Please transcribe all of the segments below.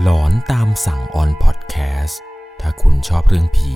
หลอนตามสั่งออนพอดแคสต์ถ้าคุณชอบเรื่องผี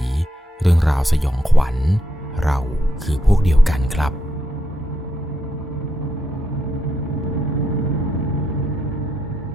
เรื่องราวสยองขวัญ เราคือพวกเดียวกันครับ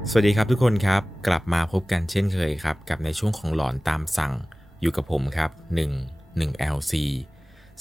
สวัสดีครับทุกคนครับ กลับมาพบกันเช่นเคยครับ กับในช่วงของหลอนตามสั่งอยู่กับผมครับ 1 1 LC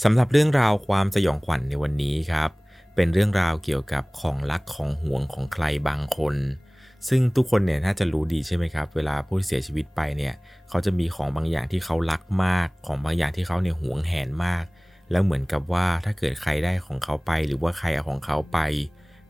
สำหรับเรื่องราวความสยองขวัญในวันนี้ครับ เป็นเรื่องราวเกี่ยวกับของลักของห่วงของใครบางคน ซึ่งทุกคนเนี่ยน่าจะรู้ดีใช่ไหมครับ เวลาผู้ที่เสียชีวิตไปเนี่ยเขาจะมีของบางอย่างที่เขารักมาก ของบางอย่างที่เขาเนี่ยหวงแหนมาก แล้วเหมือนกับว่าถ้าเกิดใครได้ของเขาไป หรือว่าใครเอาของเขาไป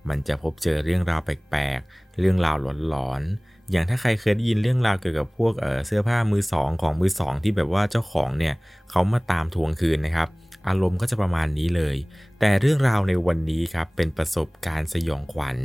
มันจะพบเจอเรื่องราวแปลกๆ เรื่องราวหลอนๆ อย่างถ้าใครเคยได้ยินเรื่องราวเกี่ยวกับพวกเเสื้อผ้ามือสองของมือสองที่แบบว่าเจ้าของเนี่ยเขามาตามทวงคืนนะครับอารมณ์ก็จะประมาณนี้เลย แต่เรื่องราวในวันนี้ครับเป็นประสบการณ์สยองขวัญ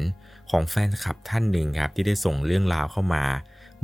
ของแฟนคลับท่านหนึ่งครับที่ได้ส่งเรื่องราวเข้ามา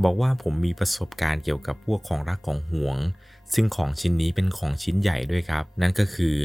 บอกว่าผมมีประสบการณ์เกี่ยวกับพวกของรักของห่วง ซึ่งของชิ้นนี้เป็นของชิ้นใหญ่ด้วยครับ นั่นก็คือ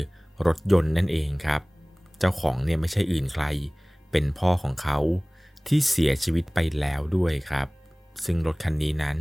รถยนต์นั่นเองครับ เจ้าของเนี่ยไม่ใช่อื่นใคร เป็นพ่อของเขาที่เสียชีวิตไปแล้วด้วยครับ ซึ่งรถคันนี้นั้น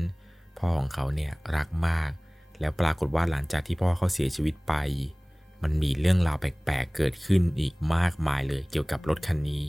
พ่อของเขาเนี่ยรักมาก แล้วปรากฏว่าหลังจากที่พ่อเขาเสียชีวิตไป มันมีเรื่องราวแปลกๆเกิดขึ้นอีกมากมายเลยเกี่ยวกับรถคันนี้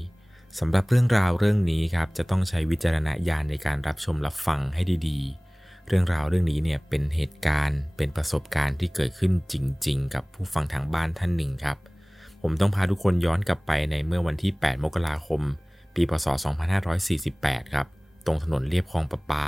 สำหรับเรื่องราวเรื่องนี้ครับจะต้องใช้วิจารณญาณในการรับชมรับฟังให้ดีๆ เรื่องราวเรื่องนี้เนี่ยเป็นเหตุการณ์เป็นประสบการณ์ที่เกิดขึ้นจริง ๆ กับผู้ฟังทางบ้านท่านหนึ่งครับ ผมต้องพาทุกคนย้อนกลับไปในเมื่อวันที่ 8 มกราคม ปีพศ 2548 ครับ ตรงถนนเลียบคลองประปา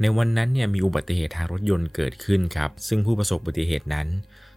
ในวันนั้นเนี่ยมีอุบัติเหตุทางรถยนต์เกิดขึ้นครับ ซึ่งผู้ประสบอุบัติเหตุนั้น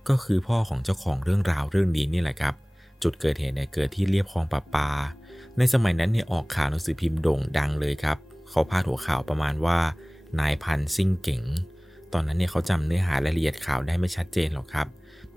ก็คือพ่อของเจ้าของเรื่องราวเรื่องนี้นี่แหละครับ จุดเกิดเหตุเนี่ยเกิดที่เลียบคลองประปา ในสมัยนั้นเนี่ยออกข่าวหนังสือพิมพ์โด่งดังเลยครับ เขาพาดหัวข่าวประมาณว่านายพันซิ่งเก๋ง ตอนนั้นเนี่ยเขาจำเนื้อหารายละเอียดข่าวได้ไม่ชัดเจนหรอกครับ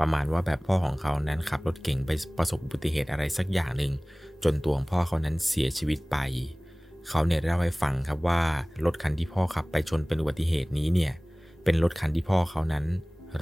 ประมาณว่าแบบพ่อของเขานั้นขับรถเก๋งไปประสบอุบัติเหตุอะไรสักอย่างหนึ่งจนตัวของพ่อเขานั้นเสียชีวิตไป เขาเนี่ยเล่าให้ฟังครับว่ารถคันที่พ่อขับไปชนเป็นอุบัติเหตุนี้เนี่ยเป็นรถคันที่พ่อเขานั้น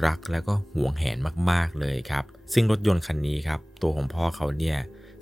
รักแล้วก็หวงแหนมากๆเลยครับ ซึ่งรถยนต์คันนี้ครับ ตัวของพ่อเขาเนี่ย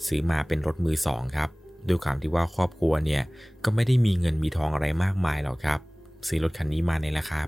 ซื้อมาเป็นรถมือสองครับด้วยความที่ว่าครอบครัวเนี่ยก็ไม่ได้มีเงินมีทองอะไรมากมายหรอกครับซื้อรถคันนี้มาในราคา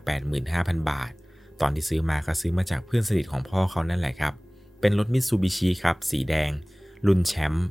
85,000 บาท ตอนที่ซื้อมาก็ซื้อมาจากเพื่อนสนิทของพ่อเขานั่นแหละครับ เป็นรถมิตซูบิชิครับ สีแดง รุ่นแชมป์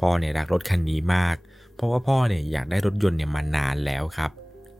พ่อเนี่ยรักรถคันนี้มาก เพราะว่าพ่อเนี่ยอยากได้รถยนต์เนี่ยมานานแล้วครับ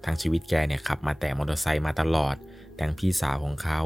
ทั้งชีวิตแกเนี่ยขับมาแต่มอเตอร์ไซค์มาตลอดทั้งพี่สาวของเขา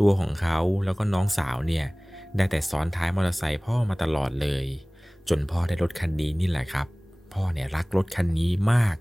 ตัวของเขาแล้วก็น้องสาวเนี่ยได้แต่ซ้อนท้ายมอเตอร์ไซค์พ่อมาตลอดเลย จนพ่อได้รถคันนี้นี่แหละครับ พ่อเนี่ยรักรถคันนี้มาก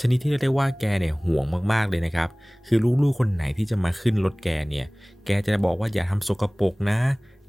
ชนิดที่เรียกได้ว่าแกเนี่ยห่วงมากๆเลยนะครับ คือลูกๆคนไหนที่จะมาขึ้นรถแกเนี่ยแกจะบอกว่าอย่าทำสกปรกนะ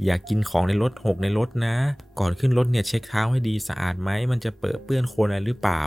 อย่ากกินของในรถหกในรถนะ ก่อนขึ้นรถเนี่ยเช็คเท้าให้ดีสะอาดไหมมันจะเปิดเปื้อนโคลนอะไรหรือเปล่า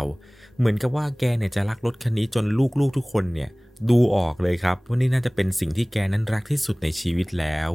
เหมือนกับว่าแกเนี่ยจะรักรถคันนี้จนลูกๆทุกคนเนี่ยดูออกเลยครับว่านี่น่าจะเป็นสิ่งที่แกนั้นรักที่สุดในชีวิตแล้ว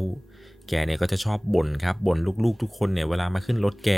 แกเนี่ยก็จะชอบบ่นครับบ่นลูกๆ ทุกคนเนี่ยเวลามาขึ้นรถแก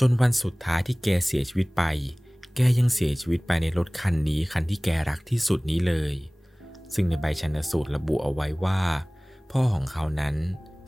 จนวันสุดท้ายที่แกเสียชีวิตไป แกยังเสียชีวิตไปในรถคันนี้คันที่แกรักที่สุดนี้เลย ซึ่งในใบชันสูตรระบุเอาไว้ว่า พ่อของเขานั้น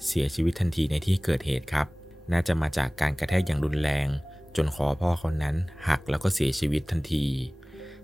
เสียชีวิตทันทีในที่เกิดเหตุครับ น่าจะมาจากการกระแทกอย่างรุนแรง จนคอพ่อเขานั้นหักแล้วก็เสียชีวิตทันที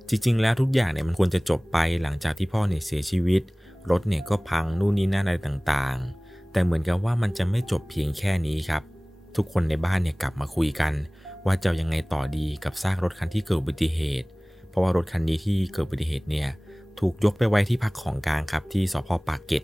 จริงๆ แล้วทุกอย่างเนี่ยมันควรจะจบไปหลังจากที่พ่อเนี่ยเสียชีวิต รถเนี่ยก็พังนู่นนี่นั่นอะไรต่างๆ แต่เหมือนกับว่ามันจะไม่จบเพียงแค่นี้ครับ ทุกคนในบ้านเนี่ยกลับมาคุยกัน ว่าจะยังไงต่อดีกับซากรถคันที่เกิดอุบัติเหตุ เพราะว่ารถคันนี้ที่เกิดอุบัติเหตุเนี่ยถูกยกไปไว้ที่พักของกลางครับที่สพปากเกร็ด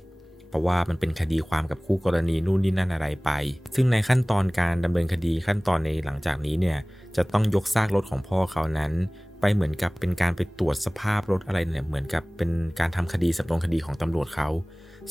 เพราะว่ามันเป็นคดีความกับคู่กรณีนู่นนี่นั่นอะไรไป ซึ่งในขั้นตอนการดำเนินคดีขั้นตอนในหลังจากนี้เนี่ยจะต้องยกซากรถของพ่อเขานั้น ไปเหมือนกับเป็นการไปตรวจสภาพรถอะไรเนี่ยเหมือนกับเป็นการทำคดีสำนวนคดีของตำรวจเขา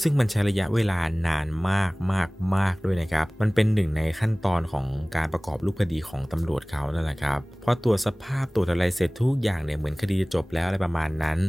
ซึ่งมันใช้ระยะเวลานานมากมากมากด้วยนะครับ มันเป็นหนึ่งในขั้นตอนของการประกอบรูปคดีของตำรวจเขานั่นแหละครับพอตรวจสภาพตรวจอะไรเสร็จทุกอย่างเนี่ยเหมือนคดีจะจบแล้วอะไรประมาณนั้น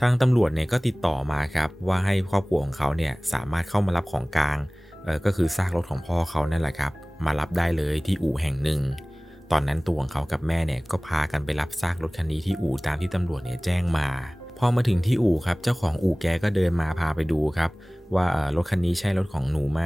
ทางตำรวจเนี่ยก็ติดต่อมาครับว่าให้ครอบครัวของเขาเนี่ยสามารถเข้ามารับของกลางเออก็คือซากรถของพ่อเขานั่นแหละครับมารับได้เลยที่อู่แห่งหนึ่ง ตอนนั้นตัวของเขากับแม่เนี่ยก็พากันไปรับซากรถคันนี้ที่อู่ตามที่ตำรวจเนี่ยแจ้งมา อมาถึงที่อู่ครับ เจ้าของอู่แกก็เดินมาพาไปดูครับ ว่ารถคันนี้ใช่รถของหนูไหม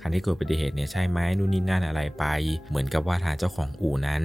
คันที่เกิดอุบัติเหตุเนี่ยใช่ไหมนู่นนี่นั่นอะไรไป เหมือนกับว่าทางเจ้าของอู่นั้น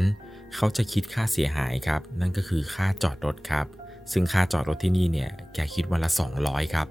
เขาจะคิดค่าเสียหายครับ นั่นก็คือค่าจอดรถครับ ซึ่งค่าจอดรถที่นี่เนี่ยแกคิดวันละ 200 ครับ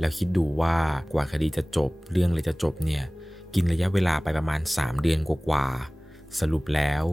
แล้วคิดดูว่ากว่าคดีจะจบเรื่องเลยจะจบเนี่ยกินระยะเวลาไปประมาณ 3 เดือนกว่าๆสรุปแล้ว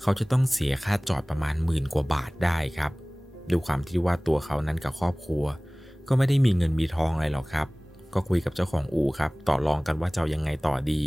เขาจะต้องเสียค่าจอดประมาณหมื่นกว่าบาทได้ครับ ด้วยความที่ว่าตัวเขานั้นกับครอบครัว ก็ไม่ได้มีเงินมีทองอะไรหรอกครับ ก็คุยกับเจ้าของอู่ครับต่อรองกันว่าจะยังไงต่อดี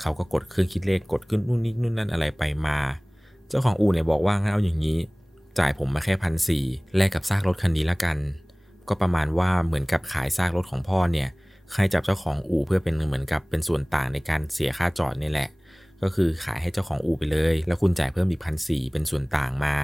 เขาก็กดเครื่องคิดเลขกดขึ้นนู่นนี่นู่นนั่นอะไรไปมา เจ้าของอู่เนี่ยบอกว่างั้นเอาอย่างนี้ จ่ายผมมาแค่พันสี่แลกกับซากรถคันนี้ละกัน ก็ประมาณว่าเหมือนกับขายซากรถของพ่อเนี่ยใครจับเจ้าของอู่เพื่อเป็นเหมือนกับเป็นส่วนต่างในการเสียค่าจอดนี่แหละ ก็คือขายให้เจ้าของอู่ไปเลย แล้วคุณจ่ายเพิ่มอีกพันสี่เป็นส่วนต่างมา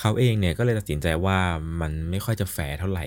เขาเองเนี่ยก็เลยตัดสินใจว่ามันไม่ค่อยจะแฟร์เท่าไหร่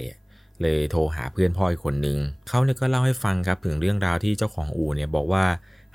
เลยโทรหาเพื่อนพ่ออีกคนนึงเขาเนี่ยก็เล่าให้ฟังครับถึงเรื่องราวที่เจ้าของอู่เนี่ยบอกว่า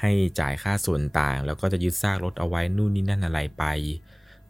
ให้จ่ายค่าส่วนต่าง แล้วก็จะยึดซากรถเอาไว้นู่นนี่นั่นอะไรไป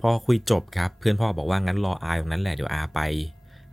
พอคุยจบครับเพื่อนพ่อบอกว่างั้นรออาตรงนั้นแหละเดี๋ยวอาไป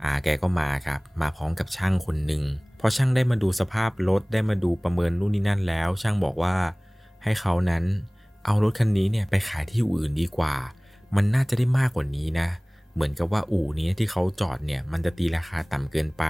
อาแกก็มาครับ มาพร้อมกับช่างคนหนึ่งพอช่างได้มาดูสภาพรถได้มาดูประเมินนู่นนี่นั่นแล้ว ช่างบอกว่าให้เขานั้นเอารถคันนี้เนี่ยไปขายที่อื่นดีกว่า มันน่าจะได้มากกว่านี้นะเเหมือนกับว่าอู่นี้ที่เขาจอดเนี่ยมันจะตีราคาต่ำเกินไป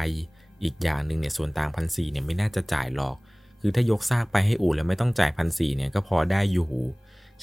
อีกอย่างหนึ่งเนี่ยส่วนต่างพันสี่เนี่ยไม่น่าจะจ่ายหรอก คือถ้ายกซากไปให้อู่แล้วไม่ต้องจ่ายพันสี่เนี่ยก็พอได้อยู่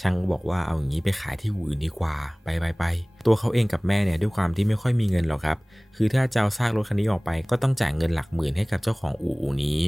ช่างบอกว่าเอาอย่างนี้ไปขายที่อู่อื่นดีกว่าไปไปไปตัวเขาเองกับแม่เนี่ยด้วยความที่ไม่ค่อยมีเงินหรอกครับ คือถ้าจะเอาซากรถคันนี้ออกไป ก็ต้องจ่ายเงินหลักหมื่นให้กับเจ้าของอู่อู่นี้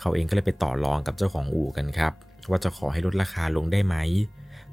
เขาเองก็เลยไปต่อรองกับเจ้าของอู่กันครับ ว่าจะขอให้ลดราคาลงได้ไหม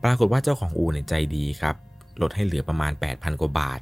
ปรากฏว่าเจ้าของอู่เนี่ยใจดีครับลดให้เหลือประมาณ 8,000 กว่าบาท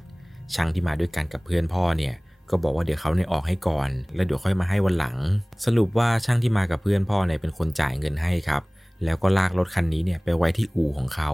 ช่างที่มาด้วยกันกับเพื่อนพ่อเนี่ยก็บอกว่าเดี๋ยวเขาเนี่ยออกให้ก่อน แล้วเดี๋ยวค่อยมาให้วันหลัง สรุปว่าช่างที่มากับเพื่อนพ่อเนี่ยเป็นคนจ่ายเงินให้ครับ แล้วก็ลากรถคันนี้เนี่ยไปไว้ที่อู่ของเขา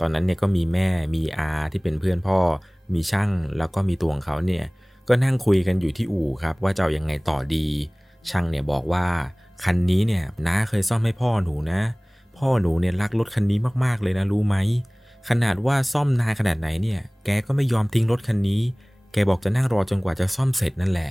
ตอนนั้นเนี่ยก็มีแม่มีอาที่เป็นเพื่อนพ่อ มีช่างแล้วก็มีตัวของเขาเนี่ยก็นั่งคุยกันอยู่ที่อู่ครับ ว่าจะเอายังไงต่อดี ช่างเนี่ยบอกว่าคันนี้เนี่ยน้าเคยซ่อมให้พ่อหนูนะ พ่อหนูเนี่ยรักรถคันนี้มากๆเลยนะรู้ไหม ขนาดว่าซ่อมนานขนาดไหนเนี่ย แกก็ไม่ยอมทิ้งรถคันนี้ แกบอกจะนั่งรอจนกว่าจะซ่อมเสร็จนั่นแหละ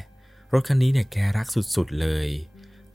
รถคันนี้เนี่ยแกรักสุดๆเลย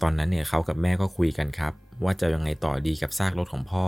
ตอนนั้นเนี่ยเขากับแม่ก็คุยกันครับ ว่าจะยังไงต่อดีกับซากรถของพ่อ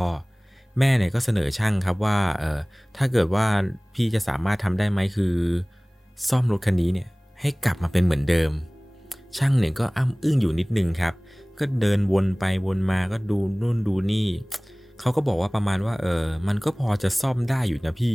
แม่เนี่ยก็เสนอช่างครับว่า เออถ้าเกิดว่าพี่จะสามารถทำได้ไหมคือ ซ่อมรถคันนี้เนี่ยให้กลับมาเป็นเหมือนเดิม ช่างเนี่ยก็อ้ำอึ้งอยู่นิดนึงครับ ก็เดินวนไปวนมาก็ดูนู่นดูนี่ เขาก็บอกว่าประมาณว่าเออ มันก็พอจะซ่อมได้อยู่นะพี่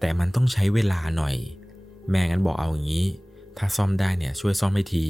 แต่มันต้องใช้เวลาหน่อย แม่งั้นบอกเอาอย่างนี้ ถ้าซ่อมได้เนี่ยช่วยซ่อมให้ที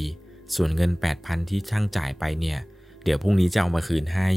ส่วนเงิน 8,000 ที่ช่างจ่ายไปเนี่ย เดี๋ยวพรุ่งนี้จะเอามาคืนให้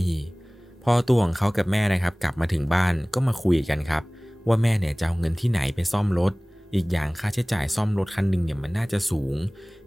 พอตัวของเขากับแม่นะครับ กลับมาถึงบ้านก็มาคุยกันครับ ว่าแม่เนี่ยจะเอาเงินที่ไหนไปซ่อมรถ อีกอย่างค่าใช้จ่ายซ่อมรถคันหนึ่งเนี่ยมันน่าจะสูง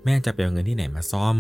แม่จะไปเอาเงินที่ไหนมาซ่อม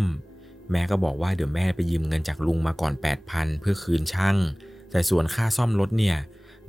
แม่ก็บอกว่าเดี๋ยวแม่ไปยืมเงินจากลุงมาก่อน 8,000 เพื่อคืนช่าง แต่ส่วนค่าซ่อมรถเนี่ย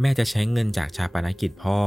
แม่จะใช้เงินจากชาปนกิจพ่อ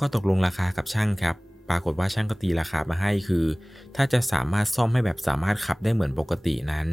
ก็ตกลงราคากับช่างครับ ปรากฏว่าช่างก็ตีราคามาให้คือ ถ้าจะสามารถซ่อมให้แบบสามารถขับได้เหมือนปกตินั้น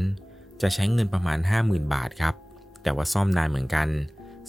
จะใช้เงินประมาณ 50,000 บาทครับ แต่ว่าซ่อมนานเหมือนกัน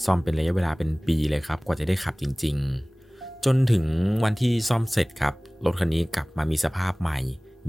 ซ่อมเป็นระยะเวลาเป็นปีเลยครับ กว่าจะได้ขับจริง ๆ จนถึงวันที่ซ่อมเสร็จครับรถคันนี้กลับมามีสภาพใหม่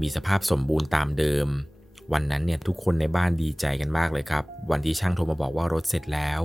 มีสภาพสมบูรณ์ตามเดิม วันนั้นเนี่ยทุกคนในบ้านดีใจกันมากเลยครับ วันที่ช่างโทรมาบอกว่ารถเสร็จแล้ว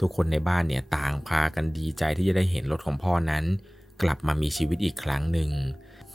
ทุกคนในบ้านเนี่ยต่างพากันดีใจที่จะได้เห็นรถของพ่อนั้น กลับมามีชีวิตอีกครั้งหนึ่ง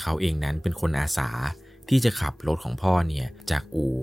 เขาเองนั้นเป็นคนอาสาที่จะขับรถของพ่อเนี่ยจากอู่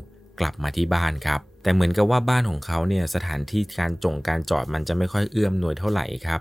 กลับมาที่บ้านครับ แต่เหมือนกับว่าบ้านของเขาเนี่ยสถานที่การจงการจอดมันจะไม่ค่อยเอื้อมหน่วยเท่าไหร่ครับ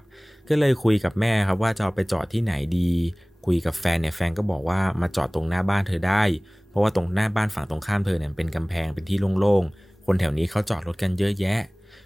ก็เลยคุยกับแม่ครับว่าจะเอาไปจอดที่ไหนดี คุยกับแฟนเนี่ยแฟนก็บอกว่ามาจอดตรงหน้าบ้านเธอได้ เพราะว่าตรงหน้าบ้านฝั่งตรงข้ามเธอเนี่ยเป็นกำแพงเป็นที่โล่งๆ คนแถวนี้เขาจอดรถกันเยอะแยะ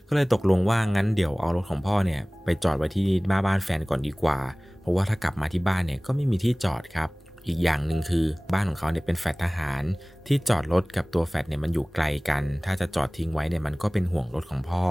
ก็เลยตกลงว่างั้นเดี๋ยวเอารถของพ่อเนี่ยไปจอดไว้ที่หน้าบ้านแฟนก่อนดีกว่า เพราะว่าถ้ากลับมาที่บ้านเนี่ยก็ไม่มีที่จอดครับ อีกอย่างหนึ่งคือบ้านของเขาเนี่ยเป็นแฟลตทหาร ที่จอดรถกับตัวแฟลตเนี่ยมันอยู่ไกลกัน ถ้าจะจอดทิ้งไว้เนี่ยมันก็เป็นห่วงรถของพ่อ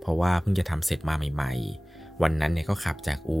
เพราะว่าเพิ่งจะทำเสร็จมาใหม่ ๆ วันนั้นเนี่ยก็ขับจากอู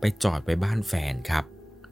ไปจอดไปบ้านแฟนครับ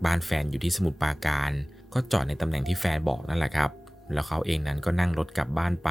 บ้านแฟนอยู่ที่สมุทรปราการ ก็จอดในตำแหน่งที่แฟนบอกนั่นแหละครับ แล้วเขาเองนั้นก็นั่งรถกลับบ้านไป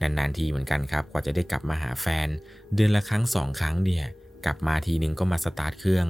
นานๆทีเหมือนกันครับ กว่าจะได้กลับมาหาแฟน เดือนละครั้งสองครั้งเนี่ย กลับมาทีนึงก็มาสตาร์ทเครื่อง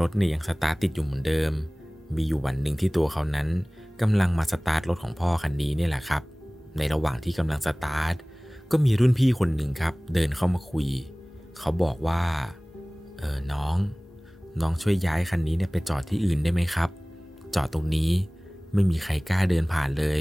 รถเนี่ยยังสตาร์ทติดอยู่เหมือนเดิม มีอยู่วันหนึ่งที่ตัวเขานั้นกำลังมาสตาร์ทรถของพ่อคันนี้เนี่ยแหละครับ ในระหว่างที่กำลังสตาร์ทก็มีรุ่นพี่คนหนึ่งครับ เดินเข้ามาคุย เขาบอกว่า เออน้อง น้องช่วยย้ายคันนี้เนี่ยไปจอดที่อื่นได้ไหมครับ จอดตรงนี้ ไม่มีใครกล้าเดินผ่านเลย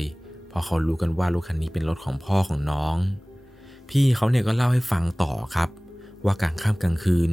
เพราะเขารู้กันว่ารถคันนี้เป็นรถของพ่อของน้อง พี่เขาเนี่ยก็เล่าให้ฟังต่อครับ ว่ากลางค่ำกลางคืน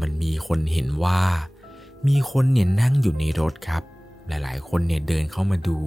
มันมีคนเห็นว่า มีคนเนี่ยนั่งอยู่ในรถครับ หลายๆ คนเนี่ยเดินเข้ามาดู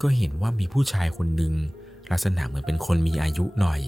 ก็เห็นว่ามีผู้ชายคนหนึ่งลักษณะเหมือนเป็นคนมีอายุหน่อย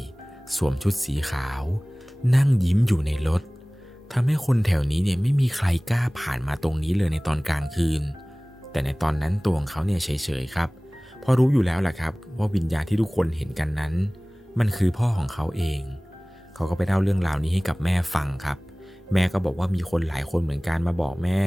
สวมชุดสีขาว นั่งยิ้มอยู่ในรถทำให้คนแถวนี้เนี่ยไม่มีใครกล้าผ่านมาตรงนี้เลยในตอนกลางคืน แต่ในตอนนั้นตัวของเขาเนี่ยเฉยๆครับเพราะรู้อยู่แล้วแหละครับ ว่าวิญญาณที่ทุกคนเห็นกันนั้น มันคือพ่อของเขาเอง เขาก็ไปเล่าเรื่องราวนี้ให้กับแม่ฟังครับ แม่ก็บอกว่ามีคนหลายคนเหมือนกันมาบอกแม่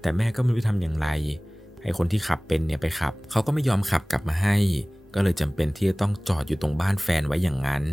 แต่แม่ก็ไม่รู้ทำอย่างไรให้คนที่ขับเป็นเนี่ยไปขับ เขาก็ไม่ยอมขับกลับมาให้ ก็เลยจำเป็นที่จะต้องจอดอยู่ตรงบ้านแฟนไว้อย่างนั้น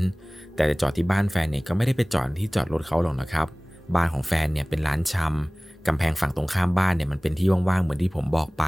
แต่จอดที่บ้านแฟนเนี่ยก็ไม่ได้ไปจอดที่จอดรถเขาหรอกนะครับ บ้านของแฟนเนี่ยเป็นร้านชำ กำแพงฝั่งตรงข้ามบ้านเนี่ยมันเป็นที่ว่างๆเหมือนที่ผมบอกไป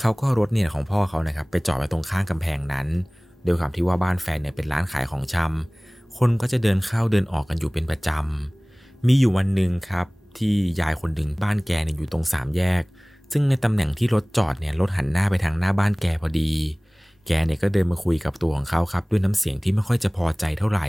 เขาก็รถเนี่ยของพ่อเขานะครับไปจอดไว้ตรงข้างกำแพงนั้นโดยความที่ว่าบ้านแฟนเนี่ยเป็นร้านขายของชำคนก็จะเดินเข้าเดินออกกันอยู่เป็นประจำ มีอยู่วันหนึ่งครับที่ยายคนหนึ่งบ้านแกเนี่ยอยู่ตรงสามแยก ซึ่งในตำแหน่งที่รถจอดเนี่ยรถหันหน้าไปทางหน้าบ้านแกพอดี แกเนี่ยก็เดินมาคุยกับตัวของเขาครับด้วยน้ำเสียงที่ไม่ค่อยจะพอใจเท่าไหร่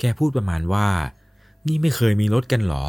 แกพูดประมาณว่า นี่ไม่เคยมีรถกันหรอ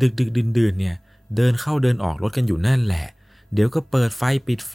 ดึกดึกดื่นดื่นเนี่ย เดินเข้าเดินออกรถกันอยู่นั่นแหละ เดี๋ยวก็เปิดไฟปิดไฟ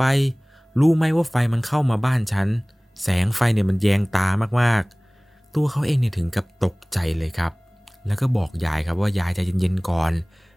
รู้ไหมว่าไฟมันเข้ามาบ้านฉัน แสงไฟเนี่ยมันแยงตามากๆ ตัวเขาเองเนี่ยถึงกับตกใจเลยครับ แล้วก็บอกยายครับว่ายายใจเย็นๆก่อน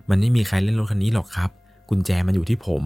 มันไม่มีใครเล่นรถคันนี้หรอกครับ กุญแจมันอยู่ที่ผม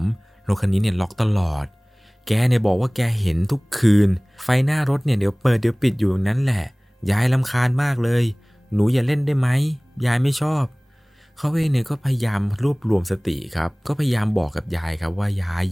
รถคันนี้เนี่ยล็อกตลอด แกเนี่ยบอกว่าแกเห็นทุกคืน ไฟหน้ารถเนี่ยเดี๋ยวเปิดเดี๋ยวปิดอยู่นั้นแหละ ยายลำคาญมากเลย หนูอย่าเล่นได้ไหม ยายไม่ชอบ เขาเองเนี่ยก็พยายามรวบรวมสติครับ ก็พยายามบอกกับยายครับว่ายาย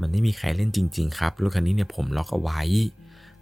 มันไม่มีใครเล่นจริง ๆ ครับรถคันนี้เนี่ยผมล็อกเอาไว้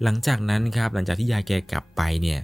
หลังจากนั้นครับหลังจากที่ยายแกกลับไปเนี่ย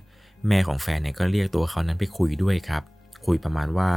แม่ของแฟนเนี่ยก็เรียกตัวเขานั้นไปคุยด้วยครับ คุยประมาณว่า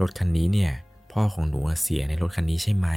รถคันนี้เนี่ยพ่อของหนูเสียในรถคันนี้ใช่ไหม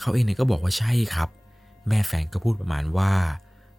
เขาเองเนี่ยก็บอกว่าใช่ครับ แม่แฟนก็พูดประมาณว่า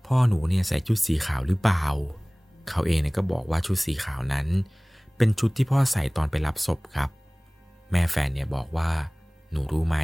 พ่อหนูเนี่ยใส่ชุดสีขาวหรือเปล่า เขาเองเนี่ยก็บอกว่าชุดสีขาวนั้น เป็นชุดที่พ่อใส่ตอนไปรับศพครับ แม่แฟนเนี่ยบอกว่า หนูรู้ไหม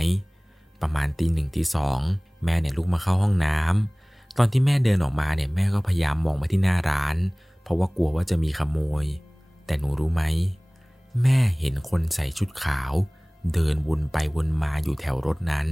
ประมาณตีหนึ่งตีสองแม่เนี่ยลุกมาเข้าห้องน้ำตอนที่แม่เดินออกมาเนี่ยแม่ก็พยายามมองมาที่หน้าร้าน เพราะว่ากลัวว่าจะมีขโมย แต่หนูรู้ไหม แม่เห็นคนใส่ชุดขาว เดินวนไปวนมาอยู่แถวรถนั้น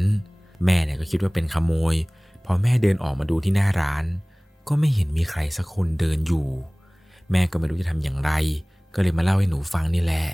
แม่เนี่ยก็คิดว่าเป็นขโมย พอแม่เดินออกมาดูที่หน้าร้าน ก็ไม่เห็นมีใครสักคนเดินอยู่ แม่ก็ไม่รู้จะทำอย่างไร ก็เลยมาเล่าให้หนูฟังนี่แหละ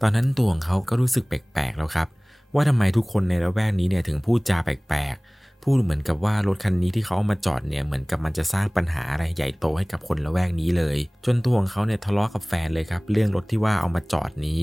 ตอนนั้นตัวของเขาก็รู้สึกแปลกๆแล้วครับ ว่าทำไมทุกคนในละแวกนี้เนี่ยถึงพูดจาแปลกๆ พูดเหมือนกับว่ารถคันนี้ที่เขาเอามาจอดเนี่ยเหมือนกับมันจะสร้างปัญหาอะไรใหญ่โตให้กับคนละแวกนี้เลย จนตัวของเขาเนี่ยทะเลาะกับแฟนเลยครับ เรื่องรถที่ว่าเอามาจอดนี้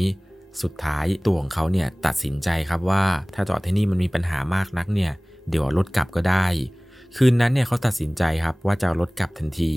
สุดท้ายตัวของเขาเนี่ยตัดสินใจครับว่าถ้าจอดที่นี่มันมีปัญหามากนักเนี่ย เดี๋ยวรถกลับก็ได้ คืนนั้นเนี่ยเขาตัดสินใจครับว่าจะรถกลับทันที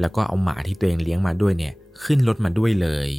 แล้วก็เอาหมาที่ตัวเองเลี้ยงมาด้วยเนี่ยขึ้นรถมาด้วยเลย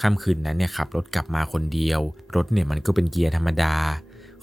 ค่ำคืนนั้นเนี่ยขับรถกลับมาคนเดียว รถเนี่ยมันก็เป็นเกียร์ธรรมดา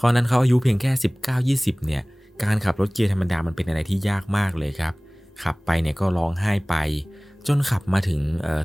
ตอนนั้นเขาอายุเพียงแค่ 19-20 เนี่ย การขับรถเกียร์ธรรมดามันเป็นอะไรที่ยากมากเลยครับ ขับไปเนี่ยก็ร้องไห้ไป จนขับมาถึง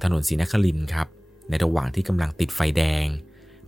ถนนศรีนครินครับ ในระหว่างที่กำลังติดไฟแดง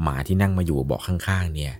หมาที่นั่งมาอยู่เบาะข้างๆ เนี่ย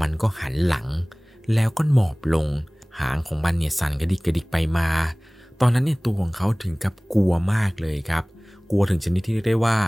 มันก็หันหลัง แล้วก็หมอบลง หางของมันเนี่ยสั่นกระดิกกระดิกไปมา ตอนนั้นเนี่ยตัวของเขาถึงกับกลัวมากเลยครับ กลัวถึงชนิดที่เรียกได้ว่า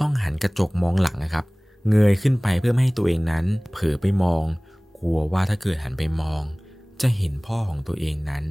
ต้องหันกระจกมองหลังนะครับ เงยขึ้นไปเพื่อไม่ให้ตัวเองนั้น เผลอไปมอง กลัวว่าถ้าเกิดหันไปมอง จะเห็นพ่อของตัวเองนั้น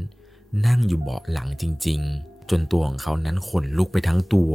นั่งอยู่เบาะหลังจริง ๆ จนตัวของเขานั้นขนลุกไปทั้งตัว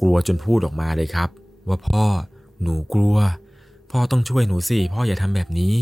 กลัวจนพูดออกมาเลยครับ ว่าพ่อหนูกลัว พ่อต้องช่วยหนูสิพ่ออย่าทำแบบนี้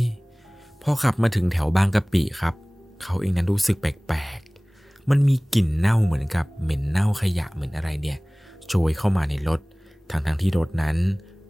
พ่อขับมาถึงแถวบางกะปิครับ เขาเองนั้นรู้สึกแปลกๆ มันมีกลิ่นเน่าเหมือนกับเหม็นเน่าขยะเหมือนอะไรเนี่ยโชยเข้ามาในรถทางทที่รถนั้น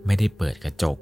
ไม่ได้เปิดกระจก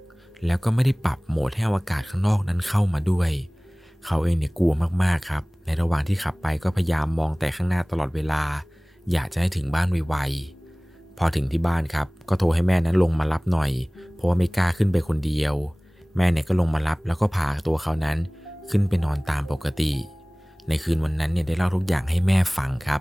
แล้วก็ไม่ได้ปรับโหมดให้อากาศข้างนอกนั้นเข้ามาด้วย เขาเองเนี่ยกลัวมากๆครับ ในระหว่างที่ขับไปก็พยายามมองแต่ข้างหน้าตลอดเวลา อยากจะให้ถึงบ้านไวๆพอถึงที่บ้านครับ ก็โทรให้แม่นั้นลงมารับหน่อย เพราะว่าไม่กล้าขึ้นไปคนเดียว แม่เนี่ยก็ลงมารับแล้วก็พาตัวเขานั้นขึ้นไปนอนตามปกติ ในคืนวันนั้นเนี่ยได้เล่าทุกอย่างให้แม่ฟังครับ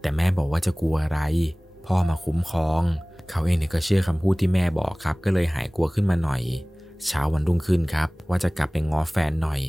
แต่แม่บอกว่าจะกลัวอะไร พ่อมาคุ้มครอง เขาเองเนี่ยก็เชื่อคำพูดที่แม่บอกครับ ก็เลยหายกลัวขึ้นมาหน่อย เช้าวันรุ่งขึ้นครับ ว่าจะกลับไปง้อแฟนหน่อย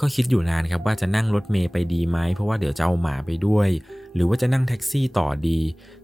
ก็ก็คิดอยู่นานครับว่าจะนั่งรถเมย์ไปดีไหมเพราะว่าเดี๋ยวจะเอาหมาไปด้วย หรือว่าจะนั่งแท็กซี่ต่อดี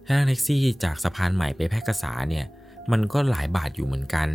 ถ้านั่งแท็กซี่จากสะพานใหม่ไปแพร่กษาเนี่ย มันก็หลายบาทอยู่เหมือนกัน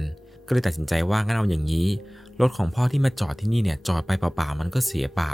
ก็เลยตัดสินใจว่างั้นเอาอย่างนี้รถของพ่อที่มาจอดที่นี่เนี่ยจอดไปเปล่าๆมันก็เสียเปล่า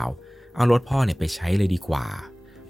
เอารถพ่อเนี่ยไปใช้เลยดีกว่า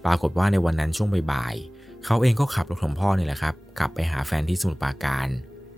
ปรากฏว่าในวันนั้นช่วงบ่ายๆเขาเองก็ขับรถของพ่อเนี่ยแหละครับ กลับไปหาแฟนที่สมุทรปราการ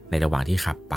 ในระหว่างที่ขับไป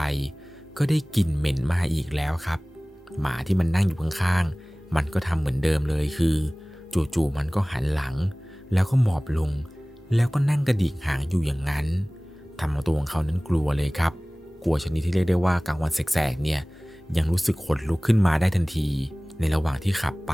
ก็ได้กลิ่นเหม็นมาอีกแล้วครับ หมาที่มันนั่งอยู่ข้างๆมันก็ทำเหมือนเดิมเลยคือ จู่ๆมันก็หันหลัง แล้วก็หมอบลง แล้วก็นั่งกระดิกหางอยู่อย่างนั้นทำเอาตัวของเขานั้นกลัวเลยครับ กลัวชนิดที่เรียกได้ว่ากลางวันแสกๆเนี่ยยังรู้สึกขนลุกขึ้นมาได้ทันที ในระหว่างที่ขับไป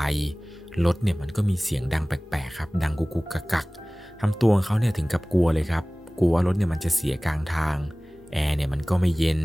รถเนี่ยมันก็มีเสียงดังแปลกๆครับ ดังกุกกุกกักกักทำตัวของเขาเนี่ยถึงกับกลัวเลยครับ กลัวว่ารถเนี่ยมันจะเสียกลางทาง แอร์เนี่ยมันก็ไม่เย็น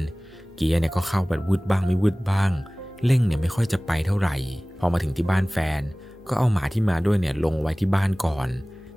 เกียร์เนี่ยก็เข้าแบบวืดบ้างไม่วืดบ้าง เร่งเนี่ยไม่ค่อยจะไปเท่าไหร่ พอมาถึงที่บ้านแฟน ก็เอาหมาที่มาด้วยเนี่ยลงไว้ที่บ้านก่อน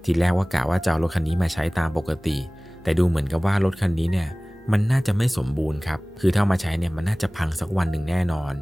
ทีแรกว่ากะว่าจะเอารถคันนี้มาใช้ตามปกติ แต่ดูเหมือนกับว่ารถคันนี้เนี่ยมันน่าจะไม่สมบูรณ์ครับ คือถ้ามาใช้เนี่ยมันน่าจะพังสักวันหนึ่งแน่นอน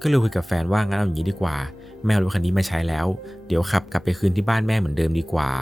ก็เลยคุยกับแฟนว่างั้นเอาอย่างนี้ดีกว่า แม่เอารถคันนี้มาใช้แล้ว เดี๋ยวขับกลับไปคืนที่บ้านแม่เหมือนเดิมดีกว่า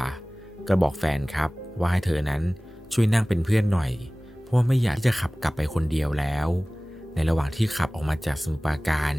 ก็บอกแฟนครับว่าให้เธอนั้นช่วยนั่งเป็นเพื่อนหน่อย เพราะว่าไม่อยากที่จะขับกลับไปคนเดียวแล้ว ในระหว่างที่ขับออกมาจากสมุทรปราการ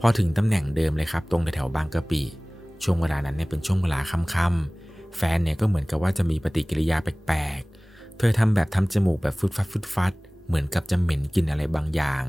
พอถึงตำแหน่งเดิมเลยครับ ตรงแถวบางกะปิ ช่วงเวลานั้นเนี่ยเป็นช่วงเวลาค่ำๆแฟนเนี่ยก็เหมือนกับว่าจะมีปฏิกิริยาแปลกๆ เธอทำแบบทำจมูกแบบฟึดฟัดฟึดฟัด เหมือนกับจะเหม็นกินอะไรบางอย่าง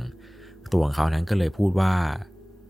ตัวของเขานั้นก็เลยพูดว่า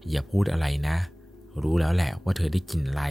อย่าพูดอะไรนะ รู้แล้วแหละว่าเธอได้กลิ่นอะไร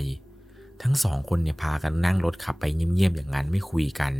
ทั้งสองคนเนี่ยพากันนั่งรถขับไปเงียบๆอย่างนั้นไม่คุยกัน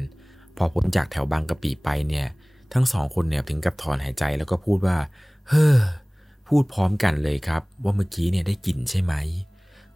พอพ้นจากแถวบางกะปิไปเนี่ย ทั้งสองคนเนี่ยถึงกับถอนหายใจแล้วก็พูดว่า เฮ้อ พูดพร้อมกันเลยครับ ว่าเมื่อกี้เนี่ยได้กลิ่นใช่ไหม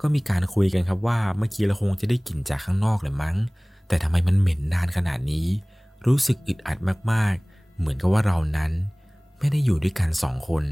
ก็มีการคุยกันครับว่าเมื่อกี้เราคงจะได้กลิ่นจากข้างนอกเลยมั้ง แต่ทำไมมันเหม็นนานขนาดนี้ รู้สึกอึดอัดมากๆ เหมือนกับว่าเรานั้น ไม่ได้อยู่ด้วยกันสองคน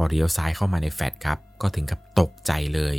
อเลี้ยวซ้ายเข้ามาในแฟลตครับ ก็ถึงกับตกใจเลย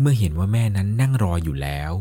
เมื่อเห็นว่าแม่นั้นนั่งรออยู่แล้ว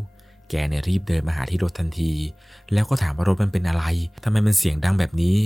แกเนี่ยรีบเดินมาหาที่รถทันที แล้วก็ถามว่ารถมันเป็นอะไรทำไมมันเสียงดังแบบนี้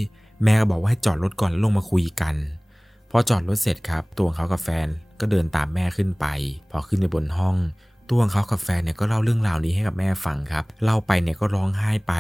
แม่ก็บอกว่าให้จอดรถก่อนแล้วลงมาคุยกันพอจอดรถเสร็จครับ ตัวของเขากับแฟนก็เดินตามแม่ขึ้นไป พอขึ้นไปบนห้อง ตัวของเขากับแฟนเนี่ยก็เล่าเรื่องราวนี้ให้กับแม่ฟังครับ เล่าไปเนี่ยก็ร้องไห้ไป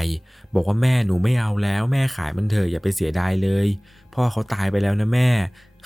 บอกว่าแม่หนูไม่เอาแล้ว แม่ขายมันเถอะอย่าไปเสียดายเลย พ่อเขาตายไปแล้วนะแม่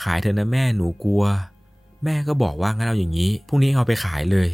ขายเถอะนะแม่หนูกลัว แม่ก็บอกว่างั้นเอาอย่างนี้พรุ่งนี้เอาไปขายเลย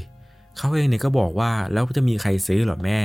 เขาเองเนี่ยก็บอกว่าแล้วจะมีใครซื้อหรอแม่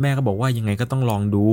แม่ก็บอกว่ายังไงก็ต้องลองดู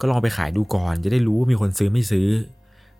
ก็ลองไปขายดูก่อน จะได้รู้ว่ามีคนซื้อไม่ซื้อ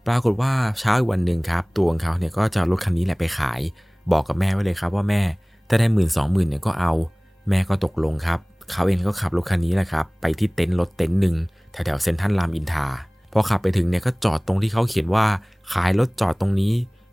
ปรากฏว่าเช้าอีกวันหนึ่งครับ ตัวของเขาเนี่ยก็จะรถคันนี้แหละไปขาย บอกกับแม่ไว้เลยครับว่าแม่ถ้าได้หมื่นสองหมื่นเนี่ยก็เอา แม่ก็ตกลงครับเขาเองก็ขับรถคันนี้แหละครับไปที่เต็นท์รถเต็นท์หนึ่งแถวๆเซนทรัลรามอินทราพอขับไปถึงเนี่ยก็จอดตรงที่เขาเขียนว่า ขายรถจอดตรงนี้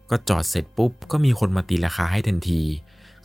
ก็จอดเสร็จปุ๊บ ก็มีคนมาตีราคาให้ทันที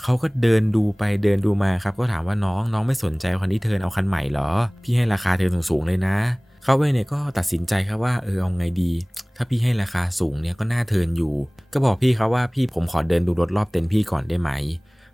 เขาก็เดินดูไปเดินดูมาครับ ก็ถามว่าน้องน้องไม่สนใจคันนี้เธอเอาคันใหม่เหรอ พี่ให้ราคาเธอสูงๆเลยนะ เขาเองเนี่ยก็ตัดสินใจครับว่าเออเอาไงดี ถ้าพี่ให้ราคาสูงเนี่ยก็น่าเทินอยู่ ก็บอกพี่เขาว่าพี่ผมขอเดินดูรถรอบเต็นท์พี่ก่อนได้ไหม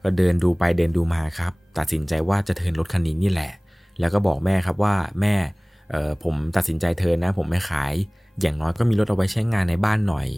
ก็เดินดูไปเดินดูมาครับ ตัดสินใจว่าจะเทินรถคันนี้นี่แหละ แล้วก็บอกแม่ครับว่าแม่เออผมตัดสินใจเทินนะ ผมไม่ขาย อย่างน้อยก็มีรถเอาไว้ใช้งานในบ้านหน่อย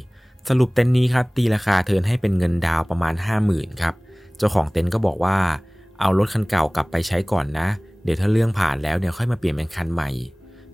สรุปเต็นท์นี้ครับตีราคาเทินให้เป็นเงินดาวประมาณ 50,000ครับเจ้าของเต็นท์ก็บอกว่า เอารถคันเก่ากลับไปใช้ก่อนนะ เดี๋ยวถ้าเรื่องผ่านแล้วเนี่ยค่อยมาเปลี่ยนเป็นคันใหม่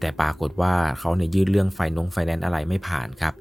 แต่ปรากฏว่าเขาเนี่ยยื่นเรื่องไฟนงไฟแนนซ์อะไรไม่ผ่านครับ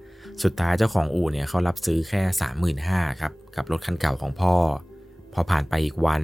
สุดท้ายเจ้าของอู่เนี่ยเขารับซื้อแค่ 35,000ครับกับรถคันเก่าของพ่อ พอผ่านไปอีกวัน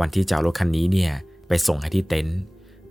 วันที่จะเอารถคันนี้เนี่ยไปส่งให้ที่เต็นท์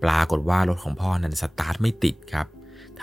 ปรากฏว่ารถของพ่อนั้นสตาร์ทไม่ติดครับ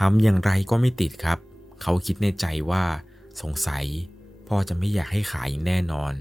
ทำอย่างไรก็ไม่ติดครับ เขาคิดในใจว่าสงสัย พ่อจะไม่อยากให้ขายแน่นอน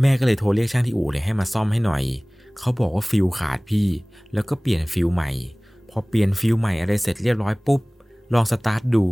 แม่ก็เลยโทรเรียกช่างที่อู่เลยให้มาซ่อมให้หน่อย เขาบอกว่าฟิวส์ขาดพี่ แล้วก็เปลี่ยนฟิวส์ใหม่ พอเปลี่ยนฟิวส์ใหม่อะไรเสร็จเรียบร้อยปุ๊บ ลองสตาร์ทดู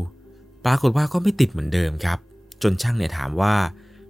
ปรากฏว่าก็ไม่ติดเหมือนเดิมครับ จนช่างเนี่ยถามว่า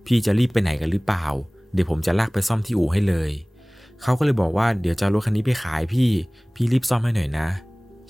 พี่จะรีบไปไหนกันหรือเปล่า เดี๋ยวผมจะลากไปซ่อมที่อู่ให้เลยเขาก็เลยบอกว่าเดี๋ยวจะรถคันนี้ไปขายพี่ พี่รีบซ่อมให้หน่อยนะ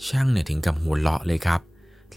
ช่างเนี่ยถึงกับหัวเราะเลยครับ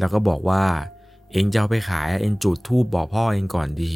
แล้วก็บอกว่า เองจะเอาไปขายเองจุดทูบบอกพ่อเองก่อนดี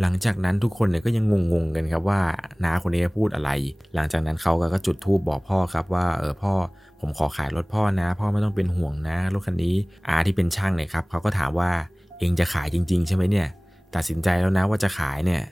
หลังจากนั้นทุกคนเนี่ยก็ยังงงๆกันครับว่าน้าคนนี้พูดอะไร หลังจากนั้นเขาก็จุดทูบบอกพ่อครับว่าเออพ่อผมขอขายรถพ่อนะ พ่อไม่ต้องเป็นห่วงนะรถคันนี้อาที่เป็นช่างเนี่ยครับเขาก็ถามว่าเองจะขายจริง ๆ ใช่ไหมเนี่ย ตัดสินใจแล้วนะว่าจะขายเนี่ย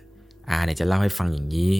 อาเนี่ยจะเล่าให้ฟังอย่างนี้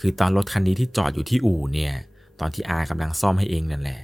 คือตอนรถคันนี้ที่จอดอยู่ที่อู่เนี่ย ตอนที่อากำลังซ่อมให้เองนั่นแหละ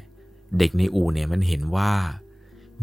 เด็กในอู่เนี่ยมันเห็นว่า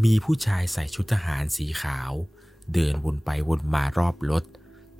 มีผู้ชายใส่ชุดทหารสีขาว เดินวนไปวนมารอบรถ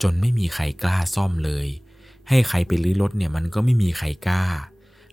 จนไม่มีใครกล้าซ่อมเลย ให้ใครไปรื้อรถเนี่ยมันก็ไม่มีใครกล้า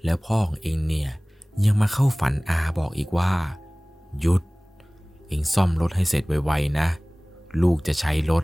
แล้วพ่อของเองเนี่ยยังมาเข้าฝันอาบอกอีกว่า ยุด เองซ่อมรถให้เสร็จไวๆนะ ลูกจะใช้รถ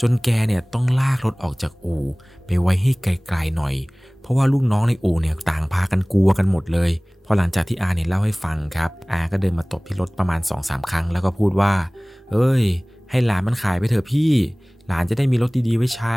จนแกเนี่ยต้องลากรถออกจากอู่ ไปไว้ให้ไกลๆหน่อย เพราะว่าลูกน้องในอู่เนี่ยต่างพากันกลัวกันหมดเลย อหลังจากที่อาเนี่ยเล่าให้ฟังครับอาก็เดินมาตบที่รถประมาณ2อสาครั้ง แล้วก็พูดว่า เอ้ย ให้หลานมันขายไปเถอะพี่ หลานจะได้มีรถดีๆไว้ใช้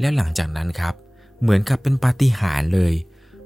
แล้วหลังจากนั้นครับ เหมือนกับเป็นปาฏิหาริย์เลย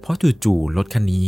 เพราะจู่ๆรถคันนี้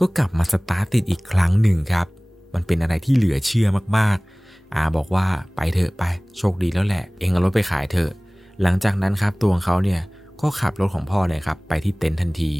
ก็กลับมาสตาร์ทติดอีกครั้งหนึ่งครับ มันเป็นอะไรที่เหลือเชื่อมากๆ อาบอกว่าไปเถอะไป โชคดีแล้วแหละ เองเอารถไปขายเถอะ หลังจากนั้นครับตัวของเขาเนี่ยก็ขับรถของพ่อเนี่ยครับไปที่เต็นท์ทันที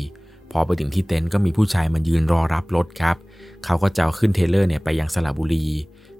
พอไปถึงที่เต็นท์ก็มีผู้ชายมายืนรอรับรถครับ เขาก็จะเอาขึ้นเทเลอร์เนี่ยไปยังสระบุรี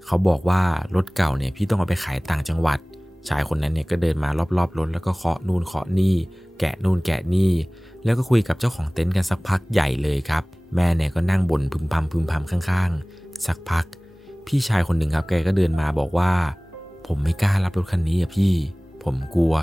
เขาบอกว่ารถเก่าเนี่ยพี่ต้องเอาไปขายต่างจังหวัด ชายคนนั้นเนี่ยก็เดินมารอบๆรถแล้วก็เคาะนู่นเคาะนี่ แกะนู่นแกะนี่ แล้วก็คุยกับเจ้าของเต็นท์กันสักพักใหญ่เลยครับ แม่เนี่ยก็นั่งบ่นพึมพำพึมพำข้างๆ สักพัก พี่ชายคนหนึ่งครับแกก็เดินมาบอกว่า ผมไม่กล้ารับรถคันนี้อะพี่ ผมกลัว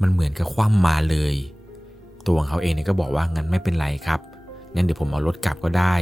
มันเหมือนกับคว่ำมาเลย ตัวของเขาเองเนี่ยก็บอกว่างั้นไม่เป็นไรครับงั้นเดี๋ยวผมเอารถกลับก็ได้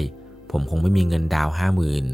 ผมคงไม่มีเงินดาวห้าหมื่น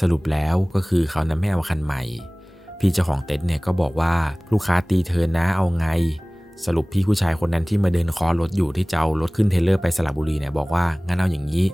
สรุปแล้วก็คือเขานั้นไม่เอาคันใหม่ พี่เจ้าของเต็นท์เนี่ยก็บอกว่าลูกค้าตีเทินนะเอาไง สรุปพี่ผู้ชายคนนั้นที่มาเดินคอรถอยู่ที่จะเอารถขึ้นเทเลอร์ไปสระบุรีเนี่ยบอกว่างั้นเอาอย่างนี้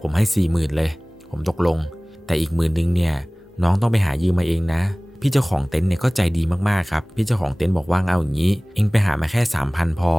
ผมให้สี่หมื่นเลย ผมตกลง แต่อีกหมื่นนึงเนี่ยน้องต้องไปหายืมมาเองนะ พี่เจ้าของเต็นท์เนี่ยก็ใจดีมากๆครับ พี่เจ้าของเต็นท์บอกว่าเอาอย่างนี้ เองไปหามาแค่3,000พอ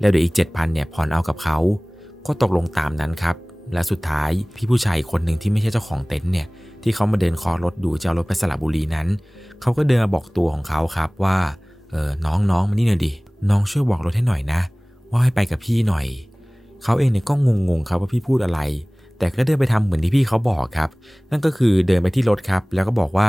แล้วเดี๋ยวอีก 7,000เนี่ยผ่อนเอากับเขา ก็ตกลงตามนั้นครับ และสุดท้ายพี่ผู้ชายคนหนึ่งที่ไม่ใช่เจ้าของเต็นท์เนี่ยที่เขามาเดินคอรถดูจะเอารถไปสระบุรีนั้น เขาก็เดินมาบอกตัวของเขาครับว่าเออน้องน้องมานี่หน่อยดิน้องช่วยบอกรถให้หน่อยนะ ว่าให้ไปกับพี่หน่อย เขาเองเนี่ยก็งงๆครับว่าพี่พูดอะไร แต่ก็เดินไปทำเหมือนที่พี่เขาบอกครับ นั่นก็คือเดินไปที่รถครับ แล้วก็บอกว่า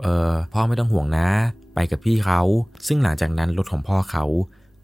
เออพ่อไม่ต้องห่วงนะ ไปกับพี่เขา ซึ่งหลังจากนั้นรถของพ่อเขา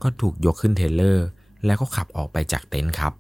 ก็ถูกยกขึ้นเทเลอร์ แล้วก็ขับออกไปจากเต็นท์ครับ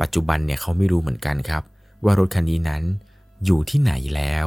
ปัจจุบันเนี่ยเขาไม่รู้เหมือนกันครับ ว่ารถคันนี้นั้นอยู่ที่ไหนแล้ว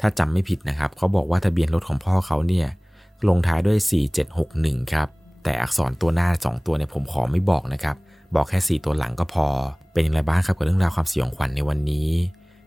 ถ้าจำไม่ผิดนะครับ เขาบอกว่าทะเบียนรถของพ่อเขาเนี่ยลงท้ายด้วย 4761 ครับ แต่อักษรตัวหน้า 2 ตัวเนี่ยผมขอไม่บอกนะครับ บอกแค่ 4 ตัวหลังก็พอ เป็นอย่างไรบ้างครับกับเรื่องราวความสยองขวัญในวันนี้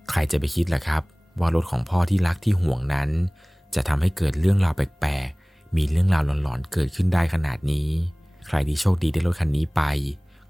ใครจะไปคิดล่ะครับ ว่ารถของพ่อที่รักที่ห่วงนั้น จะทำให้เกิดเรื่องราวแปลกๆ มีเรื่องราวหลอนๆ เกิดขึ้นได้ขนาดนี้ ใครที่โชคดีได้รถคันนี้ไป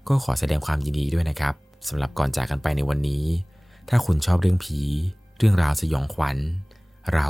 ก็ขอแสดงความยินดีด้วยนะครับสำหรับก่อนจากกันไปในวันนี้ ถ้าคุณชอบเรื่องผี เรื่องราวสยองขวัญ เรา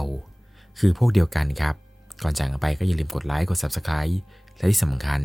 คือพวกเดียวกันครับ ก่อนจากกันไปก็อย่าลืมกดไลค์กด Subscribe และที่สำคัญ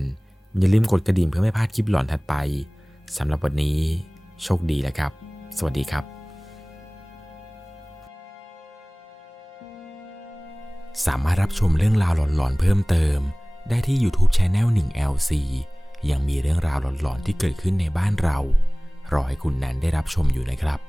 อย่าลืมกดกระดิ่งเพื่อไม่พลาดคลิปหลอนถัดไปสำหรับวันนี้ โชคดีแล้วครับ สวัสดีครับ สามารถรับชมเรื่องราวหลอนๆเพิ่มเติม ได้ที่ YouTube Channel 1 LC ยังมีเรื่องราวหลอนๆที่เกิดขึ้นในบ้านเรา รอให้คุณนั้นได้รับชมอยู่นะครับ